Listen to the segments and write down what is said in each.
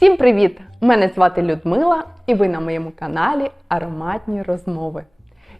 Всім привіт! Мене звати Людмила, і ви на моєму каналі Ароматні розмови.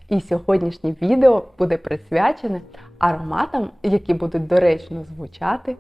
І сьогоднішнє відео буде присвячене ароматам, які будуть доречно звучати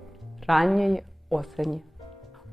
ранньої осені.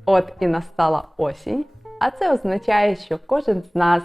От і настала осінь, а це означає, що кожен з нас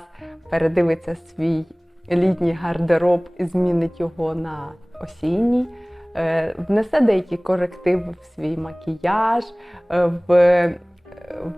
передивиться свій літній гардероб і змінить його на осінній. е, Внесе деякі корективи в свій макіяж, е, в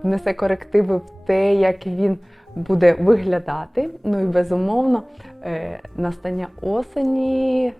внесе корективи в те, як він буде виглядати. Ну і безумовно, е, настання осені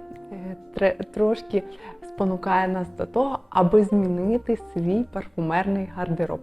е, трошки спонукає нас до того, аби змінити свій парфумерний гардероб.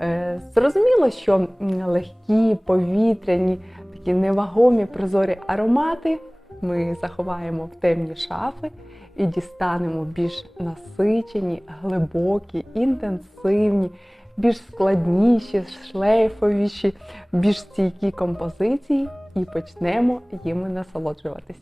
Е, Зрозуміло, що легкі, повітряні, такі невагомі прозорі аромати ми заховаємо в темні шафи і дістанемо більш насичені, глибокі, інтенсивні, більш складніші, шлейфовіші, більш стійкі композиції і почнемо їми насолоджуватися.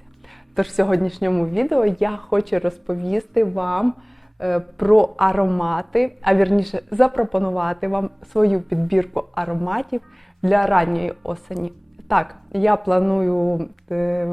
Тож в сьогоднішньому відео я хочу розповісти вам е, про аромати, а вірніше запропонувати вам свою підбірку ароматів для ранньої осені. Так, я планую е,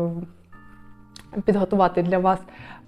підготувати для вас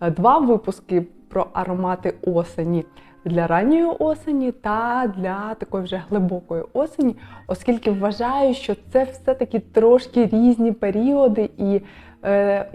е, два випуски про аромати осені для ранньої осені та для такої вже глибокої осені, оскільки вважаю, що це все-таки трошки різні періоди, і е,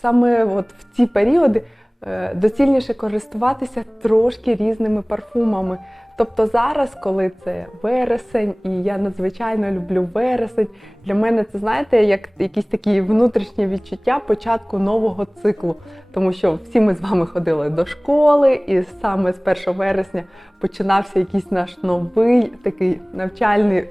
саме от в ці періоди е, доцільніше користуватися трошки різними парфумами. Тобто зараз, коли це вересень, і я надзвичайно люблю вересень, для мене це знаєте, як якісь такі внутрішні відчуття початку нового циклу. Тому що всі ми з вами ходили до школи, і саме з 1 вересня починався якийсь наш новий такий навчальний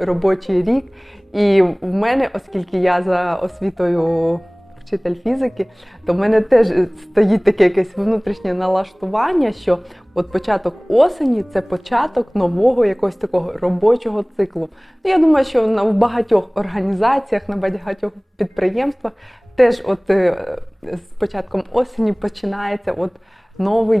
робочий рік. І в мене, оскільки я за освітою вчитель фізики, то в мене теж стоїть таке якесь внутрішнє налаштування, що от початок осені це початок нового якогось такого робочого циклу. Ну, я думаю, що в багатьох організаціях, на багатьох підприємствах теж от е, з початком осені починається от новий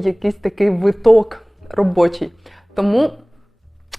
якийсь такий виток робочий. Тому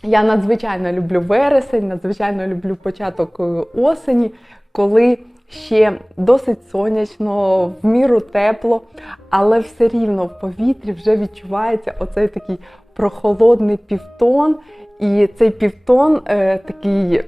я надзвичайно люблю вересень, надзвичайно люблю початок е, осені, коли ще досить сонячно, в міру тепло, але все рівно в повітрі вже відчувається оцей такий прохолодний півтон. І цей півтон е, такий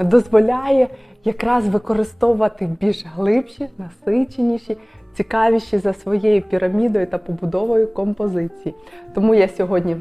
дозволяє якраз використовувати більш глибші, насиченіші, цікавіші за своєю пірамідою та побудовою композиції. Тому я сьогодні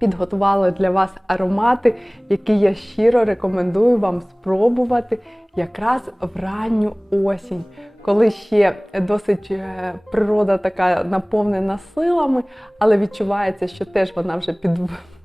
підготувала для вас аромати, які я щиро рекомендую вам спробувати якраз в ранню осінь, коли ще досить е, природа така наповнена силами, але відчувається, що теж вона вже під,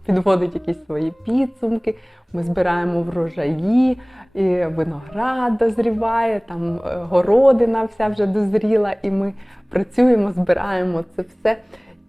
підводить якісь свої підсумки. Ми збираємо врожаї, і виноград дозріває, там е, городина вся вже дозріла, і ми працюємо, збираємо це все.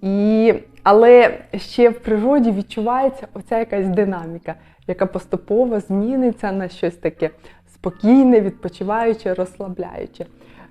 І, але ще в природі відчувається оця якась динаміка, яка поступово зміниться на щось таке спокійне, відпочиваюче, розслабляюче.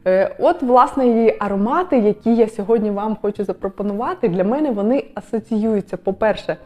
Е, От, власне, і аромати, які я сьогодні вам хочу запропонувати, для мене вони асоціюються, по-перше,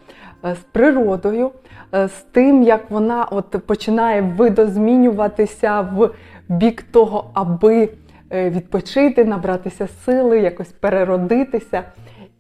е, з природою, е, з тим, як вона от починає видозмінюватися в бік того, аби відпочити, набратися сили, якось переродитися.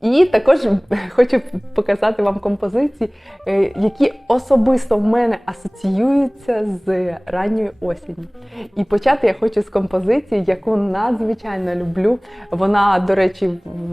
І також хочу показати вам композиції, е, які особисто в мене асоціюються з ранньою осінню. І почати я хочу з композиції, яку надзвичайно люблю. Вона, до речі,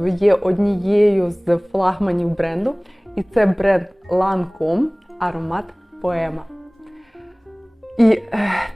є однією з флагманів бренду. І це бренд Lancome аромат Поема. І е,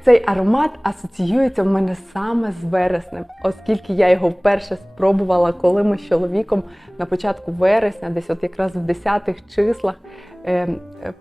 цей аромат асоціюється в мене саме з вереснем, оскільки я його вперше спробувала, коли ми з чоловіком на початку вересня, десь от якраз в 10-х числах,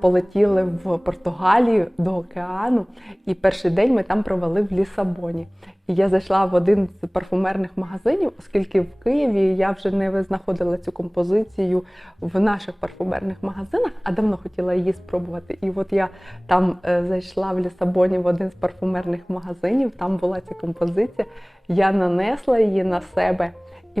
полетіли в Португалію до океану. І перший день ми там провели в Лісабоні. І я зайшла в один з парфумерних магазинів, оскільки в Києві я вже не знаходила цю композицію в наших парфумерних магазинах, а давно хотіла її спробувати. І от я там е, зайшла в Лісабоні в один з парфумерних магазинів, там була ця композиція. Я нанесла її на себе. І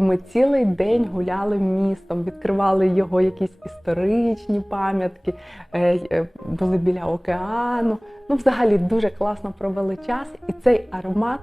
ми цілий день гуляли містом, відкривали його якісь історичні пам'ятки, е, е, були біля океану. Ну, взагалі дуже класно провели час. І цей аромат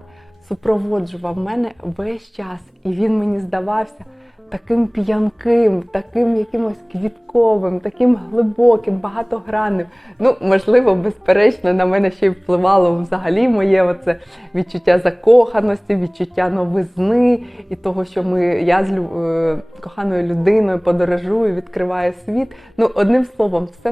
супроводжував мене весь час. І він мені здавався таким п'янким, таким якимось квітковим, таким глибоким, багатогранним. Ну, можливо, безперечно, на мене ще й впливало взагалі моє оце відчуття закоханості, відчуття новизни і того, що ми, я з е, коханою людиною подорожую, відкриваю світ. Ну, одним словом, все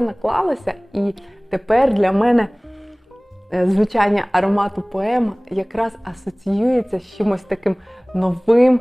наклалося, і тепер для мене. е, Звучання аромату поема якраз асоціюється з чимось таким новим,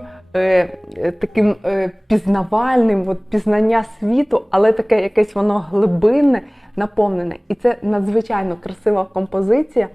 таким е, пізнавальним, от пізнання світу, але таке якесь воно глибинне, наповнене. І це надзвичайно красива композиція.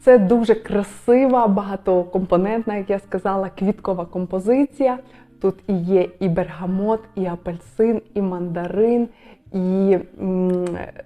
Це дуже красива, багатокомпонентна, як я сказала, квіткова композиція. Тут і є і бергамот, і апельсин, і мандарин, і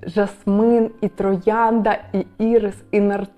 жасмин, і троянда, і ірис, і нарцис,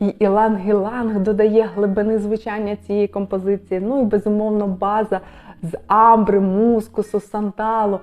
і іланг-іланг додає глибини звучання цієї композиції. Ну і безумовно база з амбри, мускусу, санталу.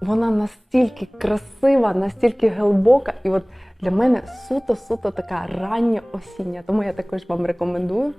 Вона настільки красива, настільки глибока, і от для мене суто-суто така рання осіння. Тому я також вам рекомендую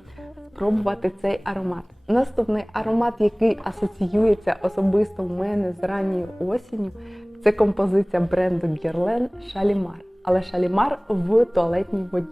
спробувати цей аромат. Наступний аромат, який асоціюється особисто в мене з ранньою осінню, це композиція бренду Guerlain Шалімар. Але Шалімар в туалетній воді.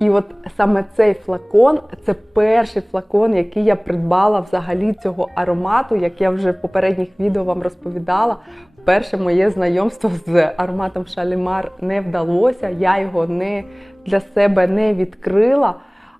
І от саме цей флакон це перший флакон, який я придбала взагалі цього аромату, як я вже в попередніх відео вам розповідала. Перше моє знайомство з ароматом Шалімар не вдалося, я його не для себе не відкрила.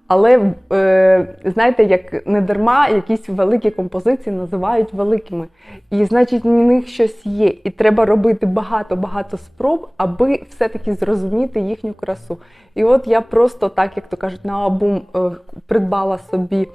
Але е, знаєте, як не дарма якісь великі композиції називають великими. І значить, в них щось є. І треба робити багато-багато спроб, аби все-таки зрозуміти їхню красу. І от я просто, так як то кажуть, на обум е, придбала собі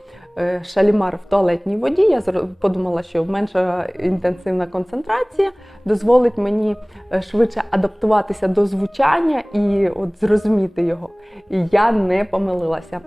шалімар в туалетній воді. Я подумала, що менша інтенсивна концентрація дозволить мені е, швидше адаптуватися до звучання і от зрозуміти його. І я не помилилася.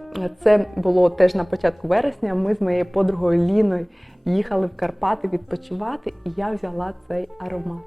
Це було теж на початку вересня. Ми з моєю подругою Ліною їхали в Карпати відпочивати, і я взяла цей аромат.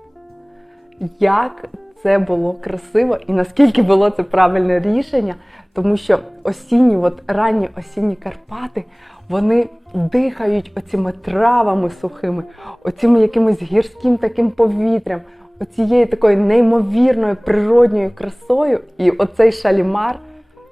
Як це було красиво і наскільки було це правильне рішення, тому що осінні, от ранні осінні Карпати, вони дихають оціми травами сухими, оцим якимось гірським таким повітрям, оцією такою неймовірною природньою красою. І оцей шалімар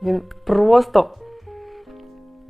він просто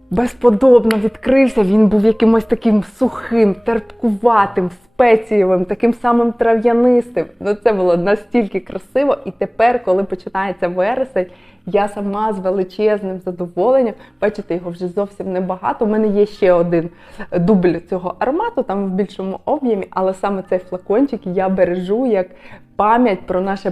безподобно відкрився. Він був якимось таким сухим, терпкуватим, спецієвим, таким самим трав'янистим. Ну це було настільки красиво. І тепер, коли починається вересень, я сама з величезним задоволенням, бачите, його вже зовсім небагато. У мене є ще один дубль цього аромату, там в більшому об'ємі, але саме цей флакончик я бережу як пам'ять про наше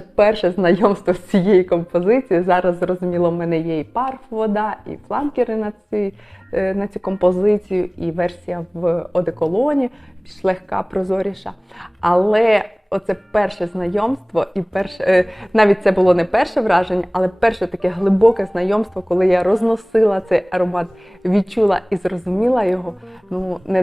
перше знайомство з цією композицією. Зараз зрозуміло, в мене є і парф вода, і фланкери на ці, е, на цю композицію, і версія в одеколоні, більш легка, прозоріша. Але оце перше знайомство, і перше, е, навіть це було не перше враження, але перше таке глибоке знайомство, коли я розносила цей аромат, відчула і зрозуміла його, ну не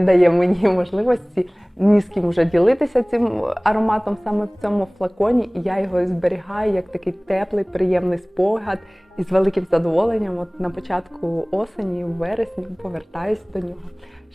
дає мені можливості ні з ким уже ділитися цим ароматом саме в цьому флаконі, і я його зберігаю як такий теплий, приємний спогад. І з великим задоволенням, от на початку осені, в вересні, повертаюся до нього.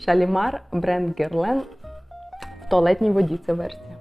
Шалімар, бренд Guerlain туалетній воді це версія.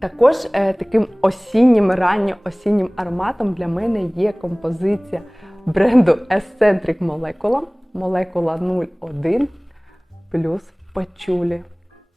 Також е, таким осіннім, ранньо-осіннім ароматом для мене є композиція бренду Eccentric Molecula, молекула 01 плюс пачулі.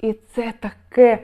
І це таке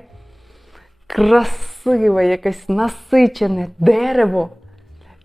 красиве, якесь насичене дерево,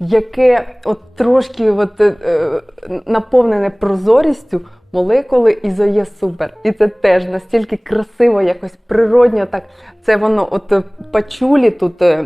яке от трошки от, е, е, наповнене прозорістю молекули ізоє супер. І це теж настільки красиво, якось природньо так. Це воно, от е, пачулі тут е,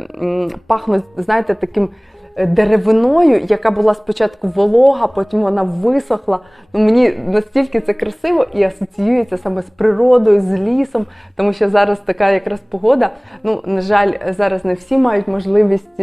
пахнуть, знаєте, таким е, деревиною, яка була спочатку волога, потім вона висохла. Ну, мені настільки це красиво і асоціюється саме з природою, з лісом, тому що зараз така якраз погода. Ну, на жаль, зараз не всі мають можливість.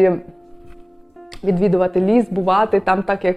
Відвідувати ліс, бувати там, так як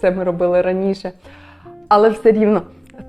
це ми робили раніше. Але все рівно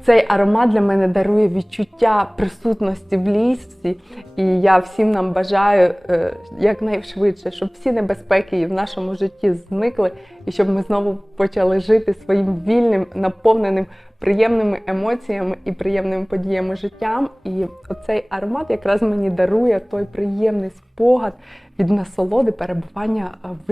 Цей аромат для мене дарує відчуття присутності в лісі, і я всім нам бажаю е, якнайшвидше, щоб всі небезпеки в нашому житті зникли, і щоб ми знову почали жити своїм вільним, наповненим приємними емоціями і приємними подіями життям. І оцей аромат якраз мені дарує той приємний спогад від насолоди перебування е, в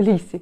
лісі.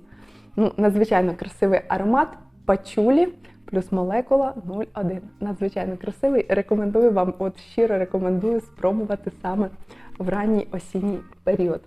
Ну, надзвичайно красивий аромат пачулі плюс молекула 0,1. Надзвичайно красивий. Рекомендую вам, от щиро рекомендую спробувати саме в ранній осінній період.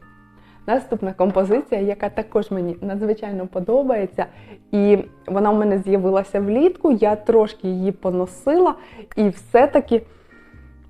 Наступна композиція, яка також мені надзвичайно подобається, і вона в мене з'явилася влітку. Я трошки її поносила і все-таки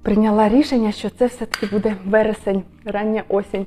прийняла рішення, що це все-таки буде вересень, рання осінь.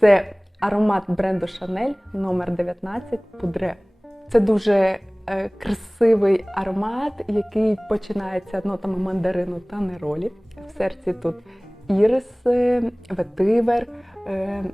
Це аромат бренду Chanel номер 19 Пудре. Це дуже красивий аромат, який починається нотами мандарину та неролі. В серці тут ірис, е, ветивер, е,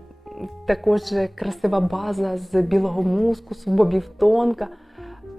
також красива база з білого мускусу, бобів тонка.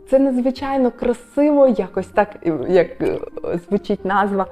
Це надзвичайно красиво, якось так, як е, звучить назва,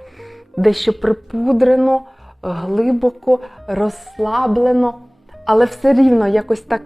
дещо припудрено, глибоко, розслаблено, але все рівно якось так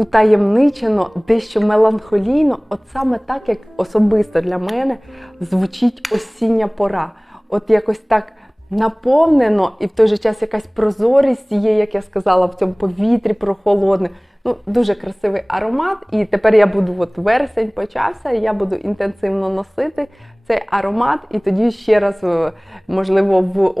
утаємничено, дещо меланхолійно, от саме так, як особисто для мене звучить осіння пора. От якось так наповнено, і в той же час якась прозорість є, як я сказала, в цьому повітрі прохолодне. Ну, Дуже красивий аромат. І тепер я буду, от вересень почався, я буду інтенсивно носити цей аромат. І тоді ще раз, е, можливо, в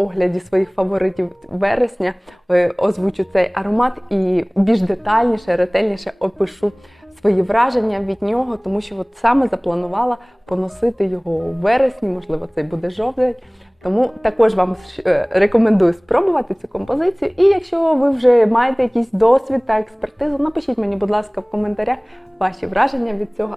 огляді своїх фаворитів вересня е, озвучу цей аромат і більш детальніше, ретельніше опишу свої враження від нього, тому що от саме запланувала поносити його у вересні, можливо, це буде жовтень. Тому також вам е, рекомендую спробувати цю композицію. І якщо ви вже маєте якийсь досвід та експертизу, напишіть мені, будь ласка, в коментарях ваші враження від цього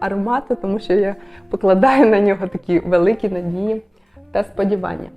аромату, тому що я покладаю на нього такі великі надії та сподівання.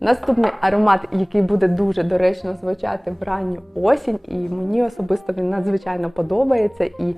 Наступний аромат, який буде дуже доречно звучати в ранню осінь, і мені особисто він надзвичайно подобається, і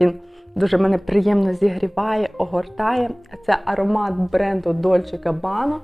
він дуже мене приємно зігріває, огортає. Це аромат бренду Dolce Gabbana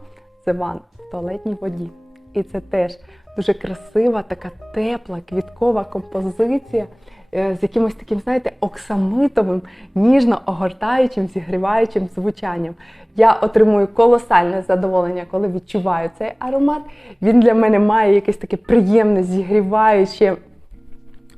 Зеван в туалетній воді. І це теж дуже красива, така тепла, квіткова композиція е, з якимось таким, знаєте, оксамитовим, ніжно огортаючим, зігріваючим звучанням. Я отримую колосальне задоволення, коли відчуваю цей аромат. Він для мене має якесь таке приємне, зігріваюче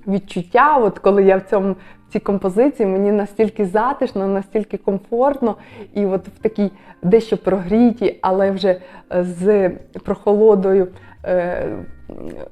відчуття. От коли я в цьому цій композиції мені настільки затишно, настільки комфортно, і от в такій дещо прогрітій, але вже е, з прохолодою е,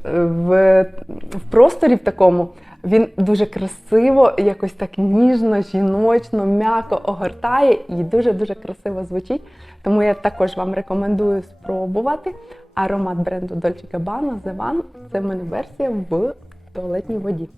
в, в просторі в такому. Він дуже красиво, якось так ніжно, жіночно, м'яко огортає і дуже-дуже красиво звучить. Тому я також вам рекомендую спробувати аромат бренду Dolce Gabbana The One. Це в мене версія в туалетній воді.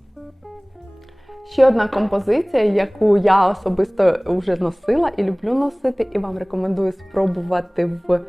Ще одна композиція, яку я особисто вже носила і люблю носити, і вам рекомендую спробувати в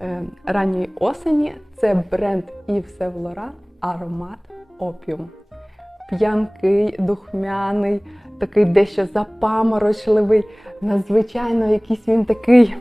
е, ранній осені. Це бренд Yves Laurent аромат Опіум. П'янкий, духмяний, такий дещо запаморочливий, надзвичайно якийсь він такий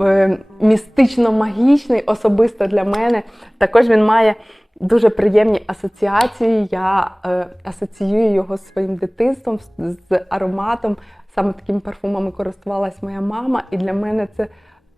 е, містично-магічний, особисто для мене. Також він має дуже приємні асоціації. Я е, асоціюю його з своїм дитинством, з, з ароматом. Саме такими парфумами користувалась моя мама, і для мене це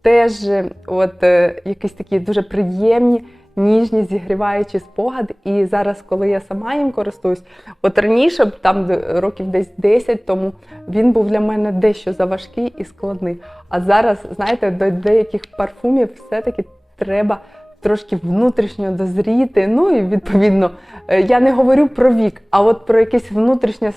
теж е, от, е, якісь такі дуже приємні. Ніжні, зігріваючі спогади. І зараз, коли я сама їм користуюсь, от раніше, там років десь 10 тому, він був для мене дещо заважкий і складний. А зараз, знаєте, до деяких парфумів все-таки треба трошки внутрішньо дозріти. Ну і відповідно, е, я не говорю про вік, а от про якесь внутрішнє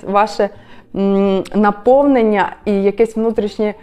ваше наповнення і якесь внутрішнє.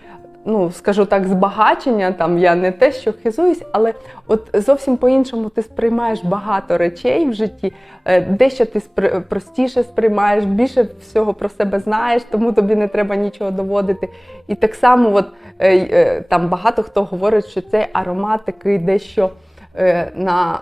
Ну, скажу так, збагачення, там я не те, що хизуюсь, але от зовсім по-іншому ти сприймаєш багато речей в житті, е, дещо ти простіше сприймаєш, більше всього про себе знаєш, тому тобі не треба нічого доводити. І так само, от е, там багато хто говорить, що цей аромат такий дещо. Е, на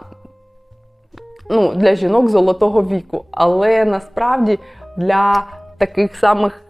ну, для жінок золотого віку. Але насправді для таких самих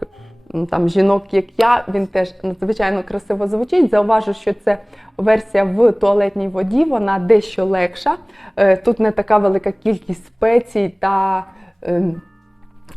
там жінок, як я, він теж надзвичайно красиво звучить. Зауважу, що це версія в туалетній воді, вона дещо легша. Е, Тут не така велика кількість спецій та ем,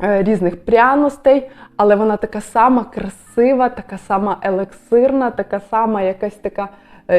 е, різних пряностей, але вона така сама красива, така сама елексирна, така сама якась така,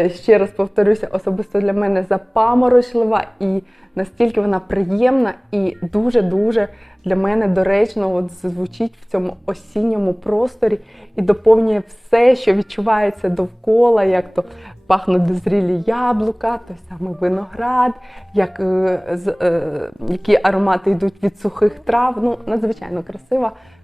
ще раз повторюся, особисто для мене запаморочлива і настільки вона приємна і дуже-дуже для мене доречно от звучить в цьому осінньому просторі і доповнює все, що відчувається довкола, як то пахнуть дозрілі яблука, той самий виноград, як, е, з- е, які аромати йдуть від сухих трав. Ну, надзвичайно красива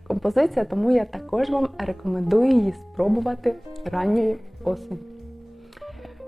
композиція, тому я також вам рекомендую її спробувати ранньої осені.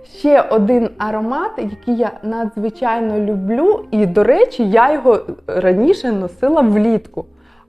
Ще один аромат, який я надзвичайно люблю, і, до речі, я його раніше носила влітку.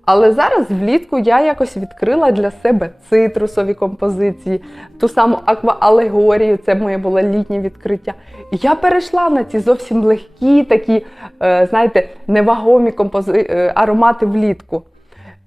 Але зараз влітку я якось відкрила для себе цитрусові композиції, ту саму акваалегорію, це моє було літнє відкриття. І я перейшла на ці зовсім легкі, такі, е, знаєте, невагомі компози... е, аромати влітку.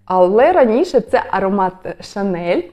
Але раніше це аромат Шанель, е,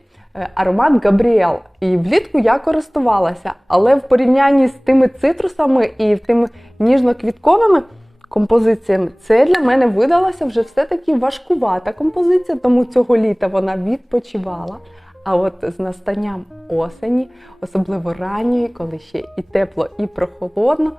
аромат Габріел. І влітку я користувалася. Але в порівнянні з тими цитрусами і тими ніжно-квітковими композиціями, це для мене видалася вже все-таки важкувата композиція, тому цього літа вона відпочивала. А от з настанням осені, особливо ранньої, коли ще і тепло, і прохолодно,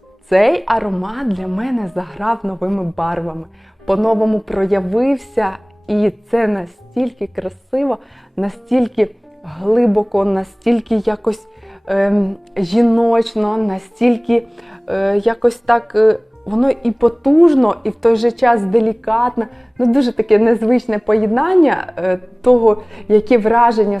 цей аромат для мене заграв новими барвами, по-новому проявився, і це настільки красиво, настільки глибоко, настільки якось ем, жіночно, настільки е, якось так. е, Воно і потужно, і в той же час делікатно. Ну, дуже таке незвичне поєднання е, того, які враження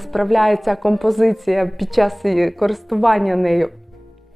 справляє ця композиція під час користування нею.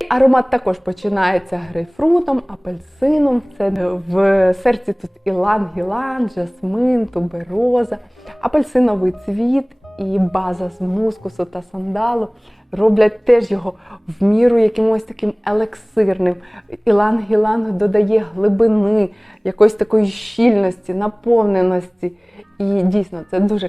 Аромат також починається грейпфрутом, апельсином. Це в серці тут ілан-гілан, жасмин, тубероза, апельсиновий цвіт і база з мускусу та сандалу роблять теж його в міру якимось таким елексирним. Ілан-гілан додає глибини, якоїсь такої щільності, наповненості. І дійсно це дуже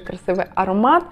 красивий аромат.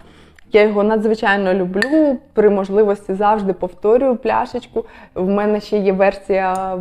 Я його надзвичайно люблю. При можливості завжди повторюю пляшечку. В мене ще є версія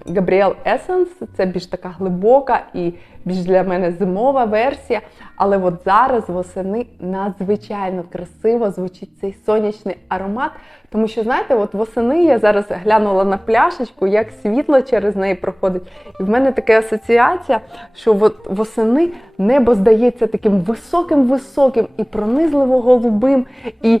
Gabriel Essence, це більш така глибока і більш для мене зимова версія. Але от зараз восени надзвичайно красиво звучить цей сонячний аромат. Тому що, знаєте, от восени я зараз глянула на пляшечку, як світло через неї проходить. І в мене така асоціація, що от восени небо здається таким високим-високим і пронизливо голубим, і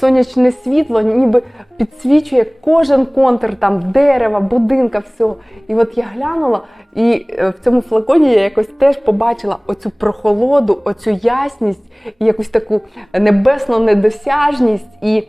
сонячне світло ніби підсвічує кожен контур там дерева, будинка, всього. І от я глянула, і е, в цьому флаконі я якось теж побачила оцю прохолоду, оцю ясність, і якусь таку небесну недосяжність, і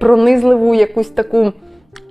пронизливу якусь таку.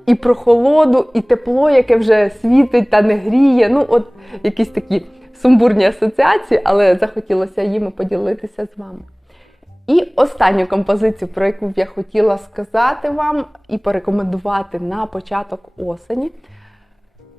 І прохолоду, і тепло, яке вже світить та не гріє. Ну, от якісь такі сумбурні асоціації, але захотілося їми поділитися з вами. І останню композицію, про яку б я хотіла сказати вам і порекомендувати на початок осені,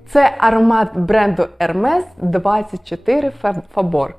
це аромат бренду Hermes 24 Faborg.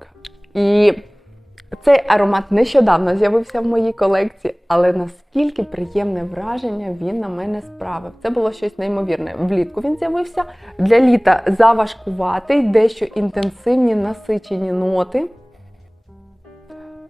І цей аромат нещодавно з'явився в моїй колекції, але наскільки приємне враження він на мене справив. Це було щось неймовірне. Влітку він з'явився. Для літа заважкуватий, дещо інтенсивні насичені ноти.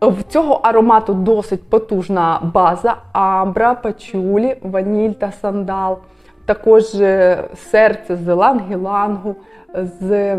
В цього аромату досить потужна база амбра, пачулі, ваніль та сандал. Також е, серце з лангілангу, з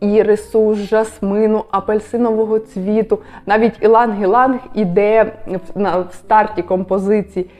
ірису, жасмину, апельсинового цвіту. Навіть іланг-іланг іде в, старті композиції.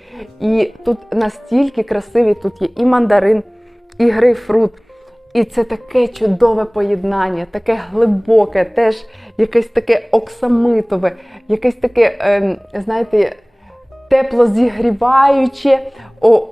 І тут настільки красиві, тут є і мандарин, і грейпфрут. І це таке чудове поєднання, таке глибоке, теж якесь таке оксамитове, якесь таке, ем, знаєте, тепло зігріваюче,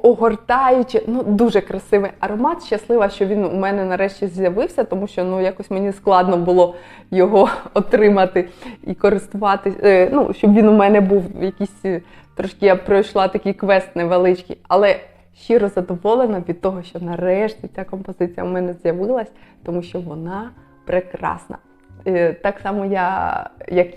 огортаюче. Ну, дуже красивий аромат. Щаслива, що він у мене нарешті з'явився, тому що ну, якось мені складно було його отримати і користуватись. е, ну, щоб він у мене був якийсь, е, трошки я пройшла такий квест невеличкий. Але щиро задоволена від того, що нарешті ця композиція у мене з'явилась, тому що вона прекрасна. Е, так само я, як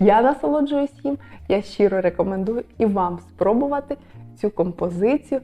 я насолоджуюсь їм, я щиро рекомендую і вам спробувати цю композицію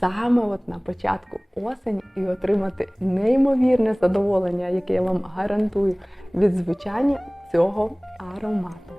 саме от на початку осені і отримати неймовірне задоволення, яке я вам гарантую від звучання цього аромату.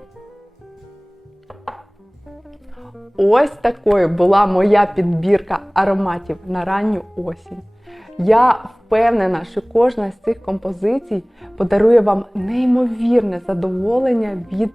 Ось такою була моя підбірка ароматів на ранню осінь. Я впевнена, що кожна з цих композицій подарує вам неймовірне задоволення від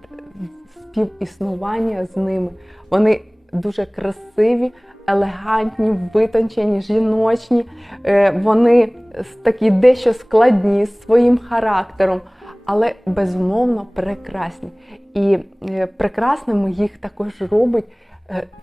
співіснування з ними. Вони дуже красиві, елегантні, витончені, жіночні. Е, Вони такі дещо складні з своїм характером, але безумовно прекрасні. І е, прекрасними їх також робить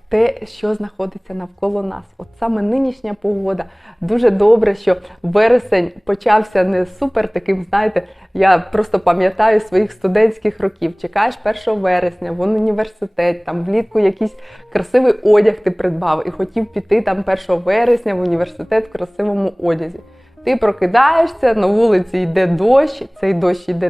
те, що знаходиться навколо нас. От саме нинішня погода. Дуже добре, що вересень почався не супер таким, знаєте, я просто пам'ятаю своїх студентських років. Чекаєш 1 вересня в університет, там влітку якийсь красивий одяг ти придбав і хотів піти там 1 вересня в університет в красивому одязі. Ти прокидаєшся, на вулиці йде дощ, цей дощ йде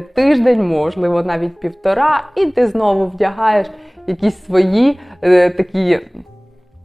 тиждень, можливо, навіть півтора, і ти знову вдягаєш якісь свої е, такі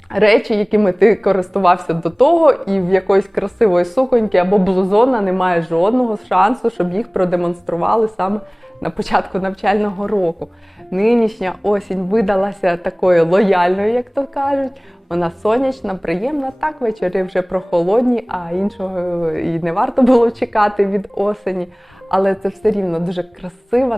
речі, якими ти користувався до того, і в якоїсь красивої суконьки або блузона немає жодного шансу, щоб їх продемонстрували саме на початку навчального року. Нинішня осінь видалася такою лояльною, як то кажуть. Вона сонячна, приємна. Так, вечори вже прохолодні, а іншого і не варто було чекати від осені. Але це все рівно дуже красива,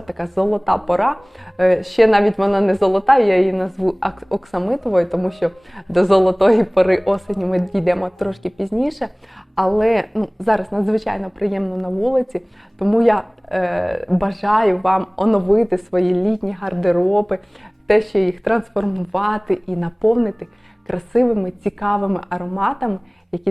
така золота пора. Е, Ще навіть вона не золота, я її назву оксамитовою, тому що до золотої пори осені ми дійдемо трошки пізніше. Але ну, зараз надзвичайно приємно на вулиці, тому я е, бажаю вам оновити свої літні гардероби, те, що їх трансформувати і наповнити красивими, цікавими ароматами, які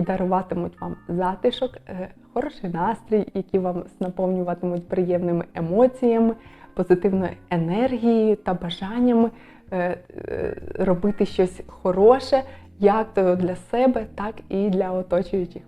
даруватимуть вам затишок, е, хороший настрій, які вам наповнюватимуть приємними емоціями, позитивною енергією та бажаннями е, е, робити щось хороше, як то для себе, так і для оточуючих.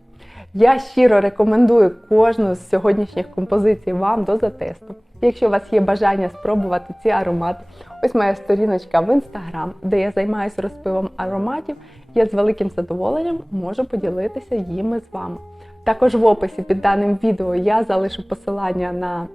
Я щиро рекомендую кожну з сьогоднішніх композицій вам до затесту. Якщо у вас є бажання спробувати ці аромати, ось моя сторіночка в інстаграм, де я займаюся розпивом ароматів, я з великим задоволенням можу поділитися їми з вами. Також в описі під даним відео я залишу посилання на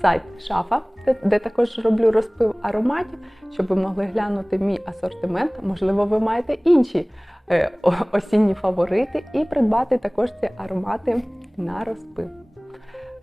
сайт Шафа, де, також роблю розпив ароматів, щоб ви могли глянути мій асортимент. Можливо, ви маєте інші е, осінні фаворити і придбати також ці аромати на розпив.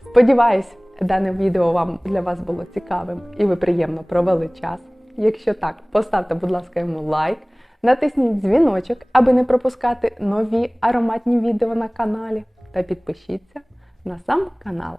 Сподіваюсь, дане відео вам для вас було цікавим і ви приємно провели час. Якщо так, поставте, будь ласка, йому лайк, натисніть дзвіночок, аби не пропускати нові ароматні відео на каналі, та підпишіться на сам канал.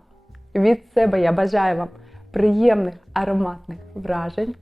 Від себе я бажаю вам приємних ароматних вражень,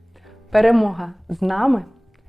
перемога з нами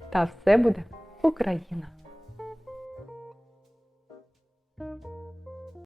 та все буде Україна!